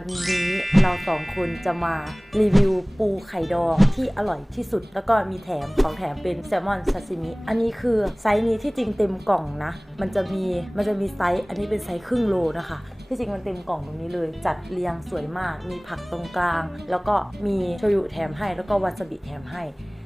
วันนี้เราสองคนจะมารีวิวปูไข่ดองที่อร่อยที่สุด แล้วก็มีแถมของแถมเป็นแซลมอนซาซิมิ อันนี้คือไซส์นี้ที่จริงเต็มกล่องนะ มันจะมีมันจะมีไซส์อันนี้เป็นไซส์ครึ่งโลนะคะที่จริงมันเต็มกล่องตรงนี้เลย จัดเรียงสวยมาก มีผักตรงกลาง แล้วก็มีโชยุแถมให้ แล้วก็วาซาบิแถมให้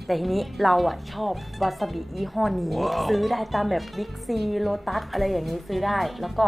แต่ทีนี้เราอะชอบวาซาบิยี่ห้อนี้ ซื้อได้ตามแบบบิ๊กซีโลตัสอะไรอย่างนี้ซื้อได้ แล้วก็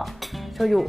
โชยุ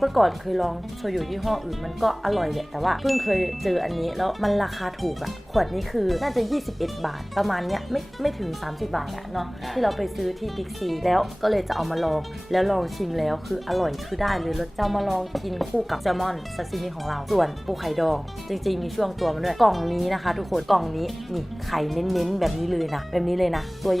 เมื่อก่อนเคยลองโชยุยี่ห้ออื่นมันก็อร่อยแหละแต่ว่าเพิ่งเคยเจออันนี้แล้วมันราคาถูกอะขวดนี้คือน่าจะ 21 บาท ประมาณเนี้ยไม่ไม่ถึง 30 บาทอะเนาะอ่าที่เราไปซื้อที่บิ๊กซีแล้วก็เลยจะเอามาลอง แล้วลองชิมแล้วคืออร่อยคือได้เลยแล้วจะเอามาลองกินคู่กับแซลมอนซาซิมิของเราส่วนปูไข่ดอง จริง ๆ มีช่วงตัวมันด้วยกล่องนี้นะคะ ทุกคนกล่องนี้นี่ไข่เน้นๆ แบบนี้เลยนะแบบนี้เลยนะ ตัวใ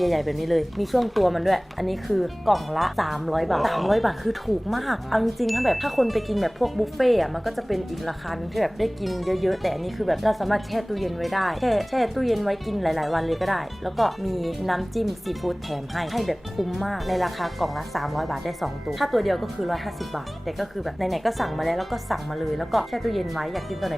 หญ่ๆ แบบนี้เลย มีช่วงตัวมันด้วย อันนี้คือกล่องละ 300 บาท 300 บาทคือถูกมากเอาจริงๆถ้าแบบถ้าคนไปกินแบบพวกบุฟเฟ่อะมันก็จะเป็นอีกราคาหนึงที่แบบได้กินเยอะๆ แต่อันนี้คือแบบเราสามารถแช่ตู้เย็นไว้ได้ แช่แช่ตู้เย็นไว้กินหลาย ๆ วันเลยก็ได้ แล้วก็มีน้ำจิ้มซีฟู้ดแถมให้ให้แบบคุ้มมากในราคากล่องละ 300 บาทได้ 2 ตัว ถ้าตัวเดียวก็คือ 150 บาท แต่ก็คือแบบไหนๆก็สั่งมาแล้วแล้วก็สั่งมาเลย แล้วก็แช่ตู้เย็นไว้อยากกินตัวไหน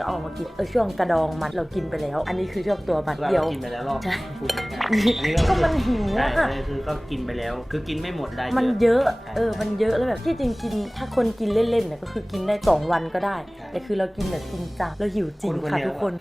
ก็เอามากินเออช่วงกระดองมันเรากินไปแล้ว อันนี้คือช่วงตัวมันเราเดี๋ยวกินไปแล้วรอบใช่พูดง่ายๆอันนี้ก็ก็คือมันหิวใช่อะใช่คือก็กินไปแล้ว คือกินไม่หมดได้มันเยอะเยอะใช่เออมันเยอะแล้วแบบที่จริงกินถ้าคนกินเล่นๆเนี่ยก็คือกินได้สองวันก็ได้ใช่แต่คือเรากินแบบจริงจังเราหิวจริงคนคนค่ะเดียวทุกคน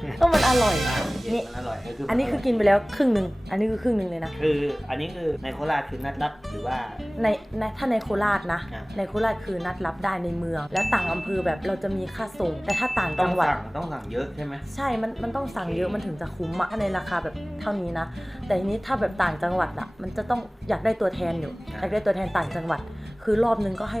ก็มันอร่อยอ่าเย็นนี่มันอร่อยอันนี้คือกินไปแล้วครึ่งหนึ่งอันนี้คือครึ่งหนึ่งเลยนะคืออันนี้คือในโคราชคือนัดรับหรือว่าในในถ้าในโคราชนะ อ่าในโคราชคือนัดรับได้ในเมือง แล้วต่างอำเภอแบบเราจะมีค่าส่ง แต่ถ้าต่างต้อจังงหวัด สั่งต้องสั่งเยอะใช่ไหม ใช่ มัน มันต้องสั่งเยอะ มันถึงจะคุ้มอะถ้าในราคาแบบเท่านี้นะ แต่ทีนี้ถ้าแบบต่างจังหวัดอะมันจะต้องอยากได้ตัวแทนอยู่อยากได้ตัวแทนต่างจังหวัด คือรอบนึงก็ให้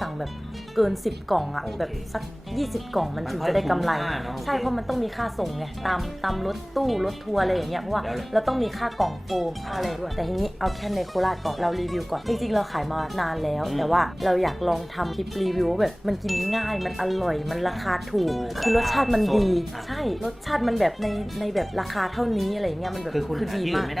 สั่งแบบเกิน 10 กล่องอะแบบสัก 20 กล่องมันถึงจะได้กำไร มันค่อยคุ้มค่าเนอะใช่เพราะมันต้องมีค่าส่งไง ตามตามรถตู้รถทัวร์อะไรอย่างเงี้ย เพราะว่าแล้วเราต้องมีค่ากล่องโฟมค่าอะไรด้วย แต่ทีนี้เอาแค่ในโคราชก่อน เรารีวิวก่อน จริงๆ เราขายมานานแล้วอืมแต่ว่าเราอยากลองทำคลิปรีวิวว่าแบบมันกินง่ายมันอร่อยมันราคาถูก คือรสชาติมันดีสดอะใช่รสชาติมันแบบในในแบบราคาเท่านี้อะไรเงี้ยมันแบบคือคุณคือหาดีที่อื่มากนไม่ไ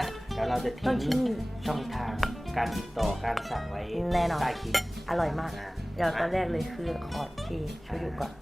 ด้เดี๋ยวเราจะต้องทิ้ที่งนี่ช่องทางการติดต่อการสั่งไว้แน่นอนใต้คลิปอร่อยมากนะเดี๋ยวตอนแรกเลยคือขอเทโชยุก่อน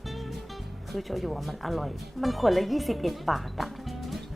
คือโชยุอะมันอร่อย มันขวดละ 21 บาทอะ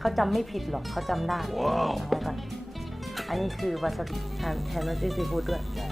เขาจำไม่ผิดหรอกเขาจำได้เอาไว้ก่อน อันนี้คือวาซาบิแทนแทนวาซาบิซีฟู้ดด้วยใช่อื้อหือคือ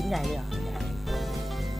ชิ้นใหญ่เลยเหรอใช่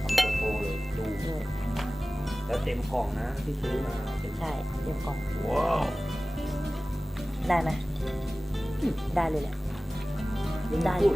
ทำตัวโตเลยดูนี่แล้วเต็มกล่องนะที่ซื้อมาเต็มใช่เต็มกล่อง ว้าวได้ไหมได้เลยแหละ ได้ พู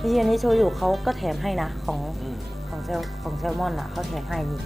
ที่อันนี้โชยุเขาก็แถมให้นะ ของอืมของแซลของแซลมอนอะเขาแถมให้นี่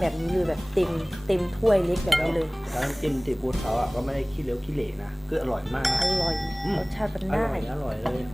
แบบนี้เลยแบบเต็มเต็มถ้วยเล็กแบบนี้เลย แล้วน้ำจิ้มตีฟูดเขาอะก็ไม่ได้ขี้เหลวขี้เหร่นะคืออร่อยมากนะอร่อยอืม รสชาติมันอได้ร่อยอร่อยเลย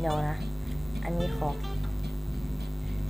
เดี๋ยวนะ อันนี้ขอ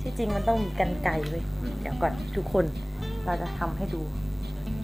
ที่จริงมันต้องมีกันไก่เว้ยเดี๋ยวก่อนทุกคนเราจะทำให้ดู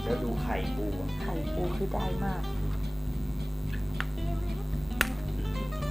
แล้วดูไข่ปูอะไข่ปูคือได้มาก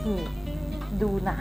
นี่ดูนะ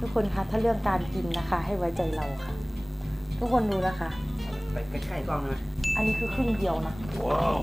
ทุกคนคะถ้าเรื่องการกินนะคะ ให้ไว้ใจเราค่ะ ทุกคนดูนะคะ ไปใกล้ๆกล้องเลยอันนี้คือครึ่งเดียวนะ ว้าว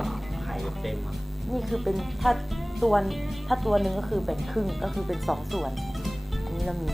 ไข่เต็มอะนี่คือเป็นถ้าตัวถ้าตัวหนึ่งก็คือแบ่งครึ่งก็คือเป็นสองส่วน อันนี้เรามี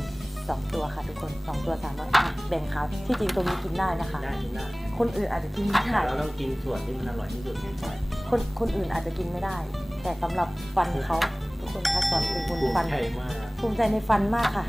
สองตัวค่ะทุกคนสองตัวสามร้อยอะแบ่งครับที่จริงตรงนี้กินได้นะคะ ได้กินได้คนอื่นอาจจะกินไม่ได้ เราต้องกินส่วนที่มันอร่อยที่สุดไงใช่คนคนอื่นอาจจะกินไม่ได้ แต่สำหรับฟันเขาทุกคนคะสอนเป็นคนภูมิฟันใจมากภูมิใจในฟันมากค่ะ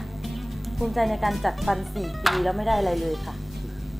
ภูมิใจในการจัดฟันสี่ปีแล้วไม่ได้อะไรเลยค่ะ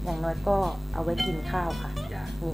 อย่างน้อยก็เอาไว้กินข้าวค่ะ อย่านี่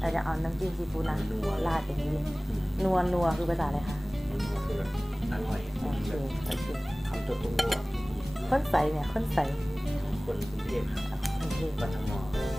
เราจะเอาน้ำจิ้มซีฟู้ดนะนัวราดอย่างนี้เลย อืมนัวนัวคือภาษาอะไรคะมันนัวคือแบบอร่อยโอเคแบบโอเค คำตัวตัวข้นใสเนี่ยข้นใสคนกรุงเทพโอเคกทม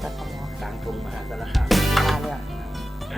กทมกลางกรุงมหาสารคามราดเลยอะ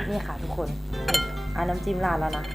นี่ค่ะทุกคนนี่เอาน้ำจิ้มราดแล้วนะ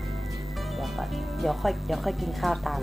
เดี๋ยวก่อนเดี๋ยวค่อยเดี๋ยวค่อยกินข้าวตาม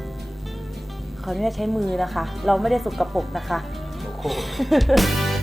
ขออนุญาตใช้มือนะคะ เราไม่ได้สกปรกนะคะโลโก้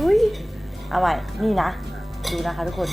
อุ้ยเอาใหม่นี่นะ ดูนะคะทุกคน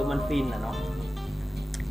คือมันฟินอะเนาะ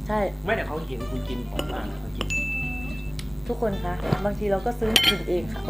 ใช่ ไม่แต่เขาเห็นคุณกินของบ้างนะเขากินทุกคนคะบางทีเราก็ซื้อกินเองค่ะ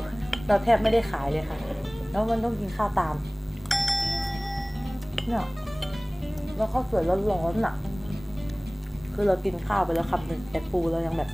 เราแทบไม่ได้ขายเลยค่ะ แล้วมันต้องกินข้าวตามเนี่ยแล้วข้าวสวยร้อนๆน่ะคคือเรากินข้าวไปแล้วคำหนึ่งแต่ปูเรายังแบบ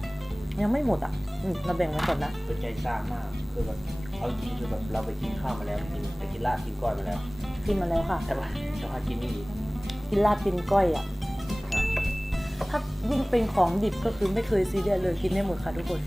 ยังไม่หมดอะอืมเราแบ่งไว้ก่อนนะเป็นใจซ่ามากคือแบบเอาจริงคือแบบเราไปกินข้าวมาแล้วกินไปกินลาบกินก้อยมาแล้วกินมาแล้วค่ะ แต่ว่าแต่ว่ากินนี่อีก กินลาบกินก้อยอะครับถ้ายิ่งเป็นของดิบก็คือไม่เคยซีเรียสเลยกินได้หมดค่ะทุกคน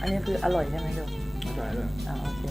อันนี้คืออร่อยใช่ไหมเดี๋ยวเข้าใจเลยอ่าโอเค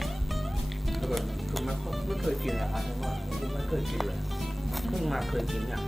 แล้วแบบคือไม่ค่อยไม่เคยกินอะครับเพราะว่าคือไม่เคยกินเลยเพิ่งมาเคยกินอะ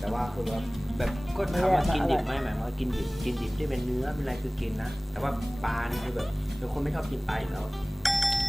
แต่ว่าคือว่าแบบก็ถามว่ากินดิบไหมหมายความว่ากินดิบกินดิบที่เป็นเนื้อเป็นอะไรคือกินนะแต่ว่าปลานี่คือแบบเป็นคนไม่ชอบกินปลาอยู่แล้ว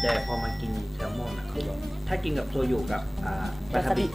แต่พอมากินแซลมอนอะคือแบบถ้ากินกับโซยุกับอ่าปลาทาบิ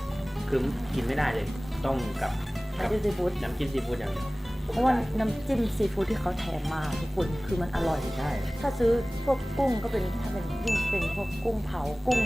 คือกินไม่ได้เลย ต้องกับน้ำจิ้มซีฟู้ดน้ำจิ้มซีฟู้ดอย่างเดียวเพราะว่าน้ำจิ้มซีฟู้ดที่เขาแถมมาทุกคนคือมันอร่อย ใช่ถ้าซื้อพวกกุ้งก็เป็นถ้าเป็นยิ่งเป็นพวกกุ้งเผากุ้ง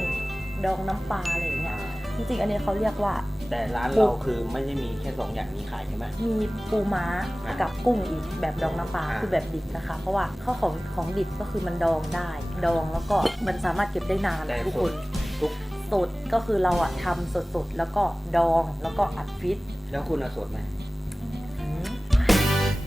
ดองน้ำปลาอะไรอย่างเงี้ยจริงๆอันนี้เขาเรียกว่า แต่ร้านเราคือไม่ได้มีแค่สองอย่างนี้ขายใช่ไหมมีปูม้าอะกับกุ้งอีกแบบดองน้ำปลาอะคือแบบดิบนะคะ เพราะว่าข้าวของของดิบก็คือมันดองได้ ดองแล้วก็มันสามารถเก็บได้นานแต่ทุกสคดนทุก สดก็คือเราอะทำสดๆ แล้วก็ดองแล้วก็อัดฟิต แล้วคุณเอาสดไหม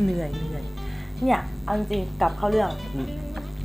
เหนื่อยเหนื่อยเนี่ยเอาจริงๆกลับเข้าเรื่อง อืม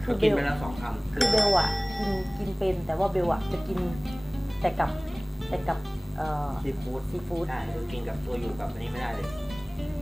คือเบกินลไปแล้วสองคำคือเบลอะกินกินเป็น แต่ว่าเบลอะจะกินแต่กับแต่กับเอ่อซีฟู้ดซีฟู้ด ใช่คือกินกับตัวอยู่กับอันนี้ไม่ได้เลย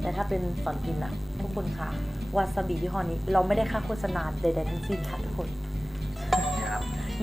แต่ถ้าเป็นสอนกินอะทุกคนค่ะวาซาบิยี่ห้อนี้ เราไม่ได้ค่าโฆษณาใดๆทั้งสิ้นค่ะทุกคน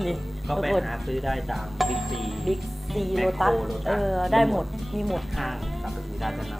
นะครับนี่ก็ทุกไปคนหาซื้อได้ตามบิ๊กซี บิ๊กซีแมโลคโครตัสโลตัสเออ ได้หมด มีหมด ห้างสรรพสินค้าจะน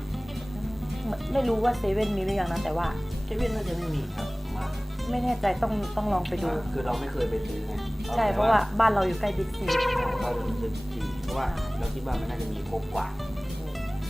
ไม่ไม่รู้ว่าเซเว่นมีหรือยังนะแต่ว่าำเซเว่นน่าจะไม่มีครับมาไม่แน่ใจต้องต้องลองไปดู คือเราไม่เคยไปซื้อไงใช่เพราะว่าบ้านเราอยู่ใกล้บิ๊กซีเราจะไปซื้อบิ๊กซีเพราะว่าเราคิดว่ามันน่าจะมีครบกว่า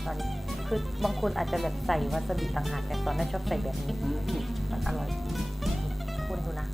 ตอนนี้คือบางคนอาจจะแบบใส่วาซาบิต่างหากแต่ตอนนั้นชอบใส่แบบนี้อืมมันอร่อยคุณดูนะ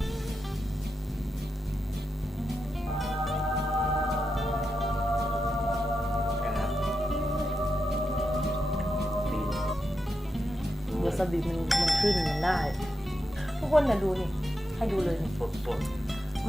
ซาบิมันมันขึ้นมันได้ ทุกคนเนี่ยดูนี่ ให้ดูเลยนี่สดสด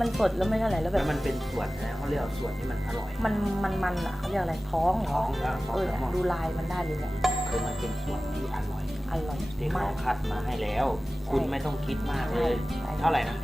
มันสดแล้วไม่เท่าไหร่แล้วๆแบแล้วบ มันเป็นส่วนนะเขาเรียกว่าส่วนที่มันอร่อย มันมันมันอะเขาเรียกอะไรท้องเหรท้อองอะท้องเออแซลมอนดูลายมันได้เลยเนี่ยคือมันเป็นส่วนที่อร่อยอร่อยที่มาเขากคัดมาให้แล้ว คุณไม่ต้องคิดมากเลยใช่เท่าไหร่นะ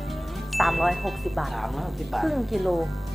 สามร้อยหกสิบบาทสามร้อยหกสิบบาท ครึ่งกิโล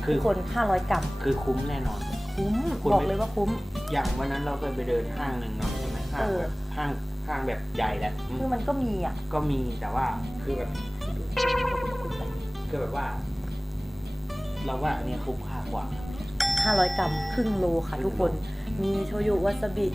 คือ ทุกคนห้าร้อยกรัมคือคุ้มแน่นอน คุ้มคุณบอกไม่ เลยว่าคุ้ม อย่างวันนั้นเราเคยไปเดินห้างหนึ่งเนาะใช่ไหมห้างเออ แบบห้างห้างแบบใหญ่แหละอืมคือมันก็มีอะก็มีแต่ว่าคือแบบคือแบบว่า เราว่าอันเนี้ยคุ้มค่ากว่าห้าร้อยกรัมครึ่งโลค่ะทุกคน มีโชยุวาซาบิ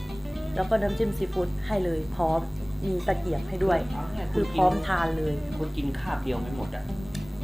แล้วก็น้ำจิ้มซีฟู้ดให้เลยพร้อม มีตะเกียบให้ด้วย เอาง่ายๆคือณพกิร้อมทานเลย คุณกินคาบเดียวไม่หมดอะ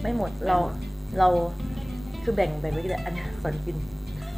ไม่หมดเราเราคือแบ่งไปไม่ได้อันนี้สอนกิน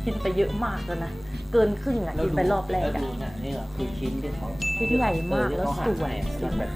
กินไปเยอะมากแล้วนะ เกินครึ่งอะกินไปรอบแรกล้วอะดูเนี่ยนี่เหรอคือชิ้นที่เขาชิ้นใหญ่มากเออที่แล้วเขาสหั่นวยให้อะมันแบบ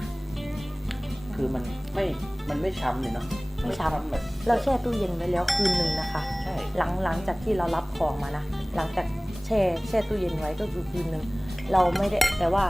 คือมันไม่มันไม่ช้ำเลยเนาะไม่ช้ำแบบเราแช่ตู้เย็นไว้แล้วคืนหนึ่งนะคะใช่หลังหลังจากที่เรารับของมานะหลังจากแช่แช่ตู้เย็นไว้ก็คือคืนหนึ่งเราไม่ได้แต่ว่า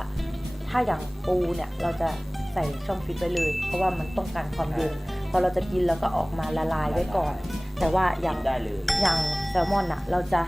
ถ้าอย่างปูเนี่ยเราจะใส่ช่องฟิตไว้เลย เพราะว่ามันต้องการความเย็นพอเราจะกินเราก็ออกมาละลายไว้ก่อน แต่ว่าอย่างกินได้เลย อย่างแซลมอนอะเราจะ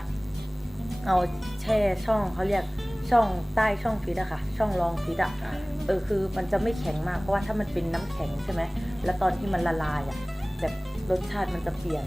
เอาแช่ช่องเขาเรียกช่องใต้ช่องฟิตอะค่ะ ช่องรองฟิตอะอ่า เออคือมันจะไม่แข็งมากเพราะว่าถ้ามันเป็นน้ำแข็งใช่ไหมแล้วตอนที่มันละลายอะแบบรสชาติมันจะเปลี่ยน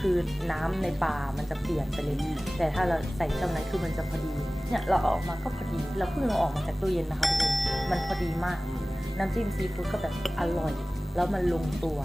คือน้ำในปลามันจะเปลี่ยนไปเลย แต่ถ้าเราใส่ช่องนั้นคือมันจะพอดีเนี่ยเราเอาออกมาก็พอดีเราเพิ่งเอาออกมาจากตู้เย็นนะคะทุกคนมันพอดีมากอืมน้ำจิ้มซีฟู้ดก็แบบอร่อย แล้วมันลงตัว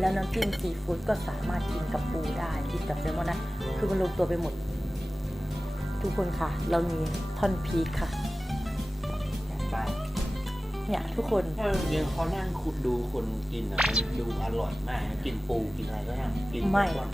แล้วน้ำจิ้มซีฟู้ดก็สามารถกินกับปูได้กินกับแซลมอนได้คือมันลงตัวไปหมด ทุกคนค่ะ เรามีท่อนพีคค่ะไปเนี่ยทุกคนถ้าเดี๋ยวเขานั่งคุดดูคนกินอะมันดูอร่อยมากกินปูกินอะไรก็ยังกินไม่ก่อน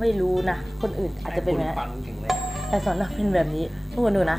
ไม่รู้นะคนอื่นอาจจะเป็นให้แบบคุณนั้นฟังถึงเลยแต่สำหรับเป็นแบบนี้ทุกคนดูนะ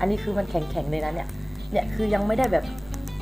อันนี้คือมันแข็งๆเลยนะเนี่ยเนี่ยคือยังไม่ได้แบบ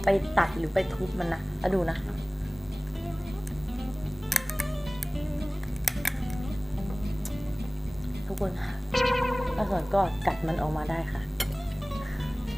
ไปตัดหรือไปทุบมันนะอะดูนะ นค่ะแล้วส่วนก็กัดมันออกมาได้ค่ะ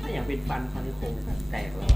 ถ้าอย่างเป็นฟันฟันที่โคงแตกแล้ว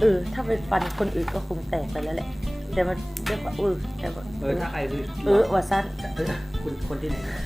เออ ถ้าเป็นฟันคนอื่นก็คงแตกไปแล้วแหละ แต่มันเรียกว่าเออแต่ว่าเออถ้าใครคือเออว่าสั้นเออคุณคนที่ไหนนะ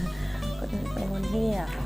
ก็เป็นคนที่เนี่ยค่ะ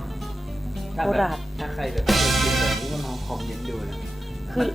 ถ้าโคแบบราชถ้าใครแบบเคยกินแบบนี้ก็ลองคอมเมนต์ดูนะคือ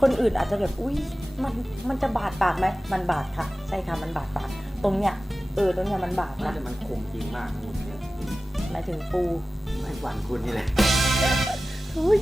คนอื่นอาจจะแบบ อุ้ยมันมันจะบาดปากไหม มันบาดค่ะ ใช่ค่ะ มันบาดปาก ตรงเนี้ย เออตรงเนี้ยมันบาดน่านะจะมันคมจริงมากหมดเนี่ยหมายถึงปูไม่หวานคุณนี่แหละอุ้ย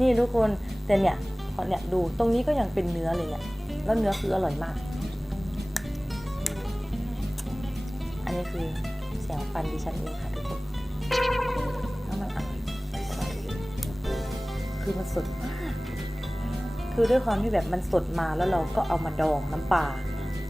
นี่ทุกคนแต่เนี่ยพอเนี่ยดูตรงนี้ก็ยังเป็นเนื้อเลยเนี่ยแล้วเนื้อคืออร่อยมาก อันนี้คือเสียงฟันดิฉันเองค่ะทุกคนแล้วมันอร่อย ใสๆเลยคือมันสดมาก คือด้วยความที่แบบมันสดมาแล้วเราก็เอามาดองน้ำปลา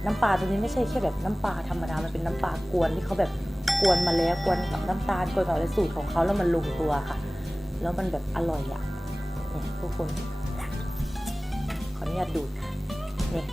น้ำปลาตัวนี้ไม่ใช่แค่แบบน้ำปลาธรรมดา มันเป็นน้ำปลากวนที่เขาแบบกวนมาแล้วกวนกับน้ำตาลกวนกับอะไรสูตรของเขาแล้วมันลงตัวค่ะ แล้วมันแบบอร่อยอะเนี่ยทุกคนขออนุญาตดูดค่ะนี่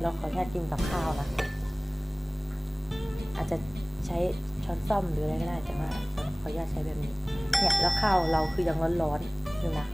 เราขออนุญาตกินกับข้าวนะ อาจจะใช้ช้อนส้อมหรืออะไรก็ได้แต่ว่าขออนุญาตใช้แบบนี้ เนี่ยแล้วข้าวเราคือยังร้อนๆอยู่นะ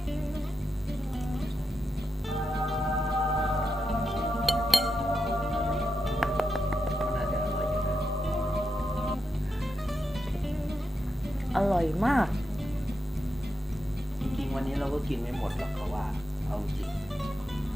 วันนี้เราก็กินไม่หมดหรอกเขาว่า เอาจริง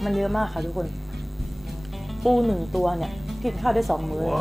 มันเยอะมากค่ะทุกคน ปูหนึ่งตัวเนี่ย กินข้าวได้สองมื้อเลย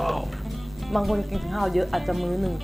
บางคนกินข้าวเยอะอาจจะมื้อหนึ่ง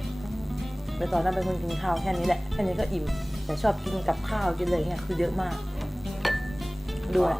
แต่ตอนนั้นเป็นคนกินข้าวแค่นี้แหละ แค่นี้ก็อิ่ม แต่ชอบกินกับข้าวกินอะไรเงี้ยคือเยอะมากดูอะ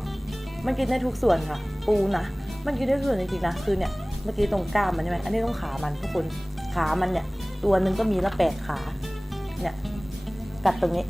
มันกินได้ทุกส่วนค่ะ ปูนะมันกินได้ทุกส่วนจริงๆนะคือเนี่ยเมื่อกี้ตรงกล้ามมันใช่ไหมอันนี้ต้องขามันทุกคนขามันเนี่ย ตัวหนึ่งก็มีละแปดขา เนี่ย กัดตรงนี้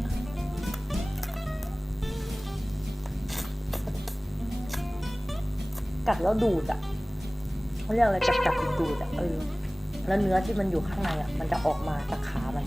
กัดแล้วดูดอะเขาเรียกอะไรกัดกัดดูดดูดอะเออแล้วเนื้อที่มันอยู่ข้างในอะ มันจะออกมาจากขามัน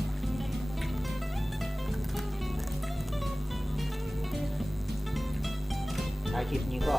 ท้ายคลิปนี้ก็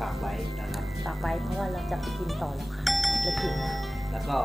ฝากไว้นะครับฝากไว้เพราะว่าเราจะไปกินต่อแล้วค่ะแล้วถึงนะแล้วก็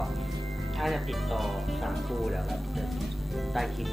ถ้าจะติดต่อสั่งปูเดี๋ยวแบบจะใต้คลิป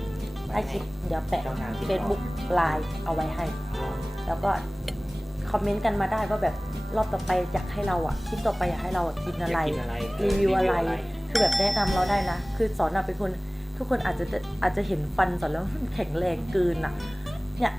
ใต้คลิปเดี๋ยวแปะช่องทางติดต่อ Facebook ไลน์เอาไว้ให้ แล้วก็คอมเมนต์กันมาได้ว่าแบบ รอบต่อไปอยากให้เราอะคลิปต่อไปอยากให้เราอะกินอะไร ยากกินอะไรรีวิวอะไร คือแบบแนะนำเราได้นะ คือสอนอะเป็นคน ทุกคนอาจจะอาจจะเห็นฟันสอนแล้วมันแข็งแรงเกินอะเนี่ย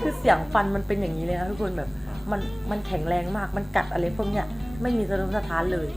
คือเสียงฟันมันเป็นอย่างนี้เลยนะทุกคนแบบมันมันแข็งแรงมาก มันกัดอะไรพวกเนี้ยไม่มีสะดุ้งสะท้านเลย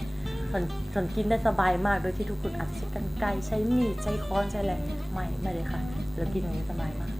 ส่วนส่วนกินได้สบายมาก โดยที่ทุกคนอาจจะใช้กรรไกรใช้มีดใช้ค้อนใช้อะไรไม่ไม่เลยค่ะเรากินอย่างนี้สบายมาก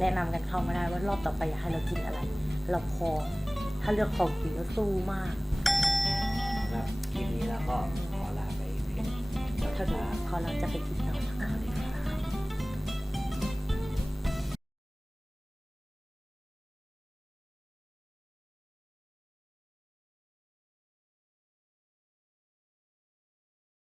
แนะนำกันเข้ามาได้ว่ารอบต่อไปอยากให้เรากินอะไร เราพร้อมถ้าเลือกของกินก็สู้มากครับคลิปนี้แล้วก็ขอลาไปเพียงเท่าเท่านี้นี้พอเราจะไปกินต่อนะคะ